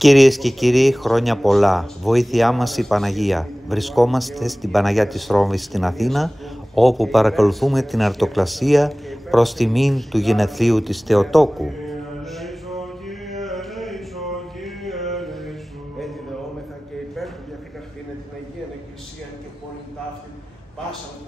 Κυρίες και κύριοι, χρόνια πολλά. Βοήθειά μας η Παναγία. Βρισκόμαστε στην Παναγιά της Ρώμης στην Αθήνα, όπου παρακολουθούμε την αρτοκλασία προς τιμήν του γενεθλίου της Θεοτόκου.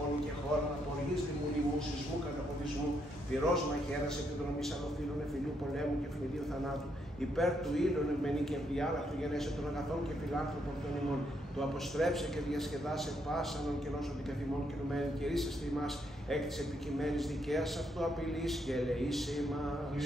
Πόλη και χώρα να ποργείς δημιουργού, σεισμού, καταποντισμού, πυρός μαχαίρας, επιδρομής αλλοφύλων, εφηλίου πολέμου και φνηδίου θανάτου, υπέρ του ήλιον ευμενή και του γενέσε των αγαθών και φιλάνθρωπων των ημών, του αποστρέψε και διασκεδάσε πάσανον και νόσο δικαθημών κινουμένη και ρίσαστε ημάς εκ της επικειμένης δικαίας αυτού απειλής και ελεήσε ημάς.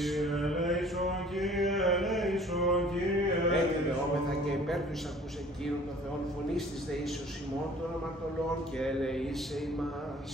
Έτσι δεόμεθα και υπέρ του εισακούς εκείνων των Θεών φωνής της δεήσεως ημών των αμαρτωλών και ελεήσε ημάς.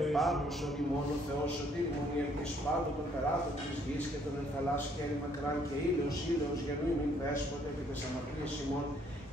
Επάκουσον ημών ο Θεός σωτήρι μονή ελπίς πάντο των περάτων της γης και των ενθαλάς χέρι μακράν και ήλιος ήλιος γεννού μην δέσποτε επί τες αμαρτίες ημών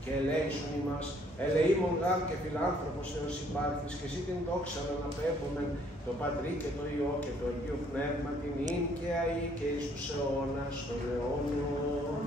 και ελέησον ημάς, ελεήμον γάρ και φιλάνθρωπος Θεός υπάρχεις και εσύ την δόξα να αναπέμπομεν το Πατρί και το Υιό και το Αγίο Πνεύμα την ίν και αή και εις τους αιώνας των αιώνων.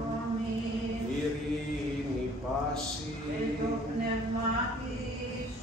Ειρήνη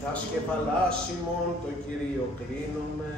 Τα σκεφαλάσιμον το Κυρίο κλείνουμε.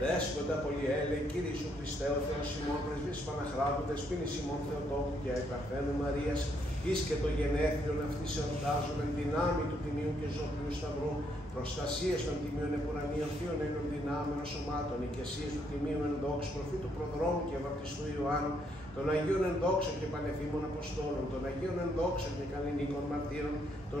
Δέσποτα πολυέλε, Κύριε Σου Χριστέ, ο Θεός ημών, πρεσβής Παναχράτου, δεσπίνης ημών Θεοτόκου και Αϊπαρθένου Μαρίας, εις και το γενέθλιον αυτής εορτάζουμε, δυνάμει του τιμίου και ζωοποιού σταυρού, προστασίες των τιμίων επουρανίων, θείων έγκων δυνάμεων σωμάτων, οικεσίες του τιμίου εν δόξου, προφήτου προδρόμου και βαπτιστού Ιωάννου, των Αγίων Ενδόξων και Πανεφήμων Αποστόλων, των Αγίων Ενδόξων και Καλλινίκων Μαρτύρων, των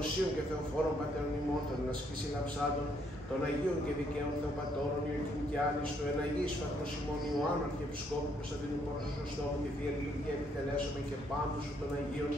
Οσίων και Θεοφόρων Πατέρων ημών, των Ασκήσι Λαψάντων, των Αγίων και Δικαίων Θεοπατώρων, Ιωκήν και Άνης, του Εναγής Πατροσιμών Ιωάννου και Επισκόπου Κωνσταντίνου Πορτοσοστόμου και Θεία Λειτουργία επιτελέσουμε και πάντου σου των Αγίων,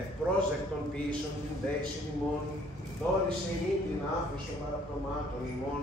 ευπρόσδεκτων ποιήσεων την δέηση ημών, δόρισε ημί την άφηση των παραπτωμάτων ημών,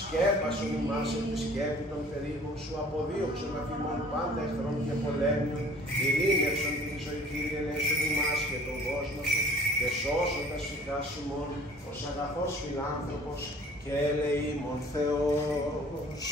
σκέπασον ημάς εν τη σκέπη των περίγων σου, αποδίωξον αφημών πάντα εχθρών και πολέμιων, ειρήνευσον την ζωή Κύριε, ελέησον ημάς και τον κόσμο σου, και σώσοντας φυτάς ημών, ως αγαθός φιλάνθρωπος, και ελεήμων Θεός.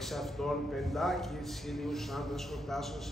Εξ αυτών πεντάκι χιλίους άντρας χορτάσας,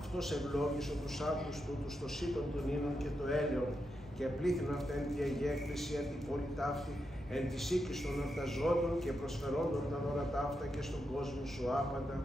αυτός ευλόγησε τους άντρους του, τους το σύτον των ίνων και το έλαιον, και πλήθυνο αυτήν τη Αγία Εκκλησία την πόλη ταύτη, εν της οίκης των ορταζόντων και προσφερόντων τα δώρα ταύτα και στον κόσμο σου άπαντα,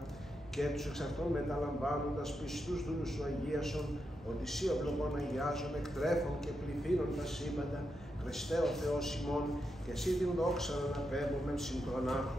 και τους εξ αυτών μεταλαμβάνοντας πιστούς δούλους σου Αγίασον, ότι σύ ευλογών αγιάζων, εκτρέφων και πληθύνων τα σύμπαντα, Χριστέ ο Θεός ημών, και εσύ την δόξα να αναπέμπομεν συν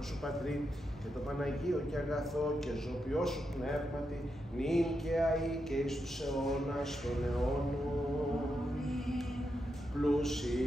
σου Πατρί, και το Παναγίο και αγαθό και ζωπιό σου πνεύματι, νυν και αή και εις τους αιώνας των αιώνων. Πλούσιοι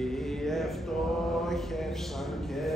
ευτόχευσαν και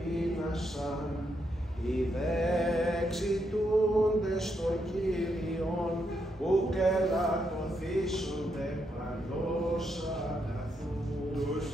πείνασαν, οι δεξιτούντες στον Κύριον, ουκ ελακωθήσονται παντός αγαθούς.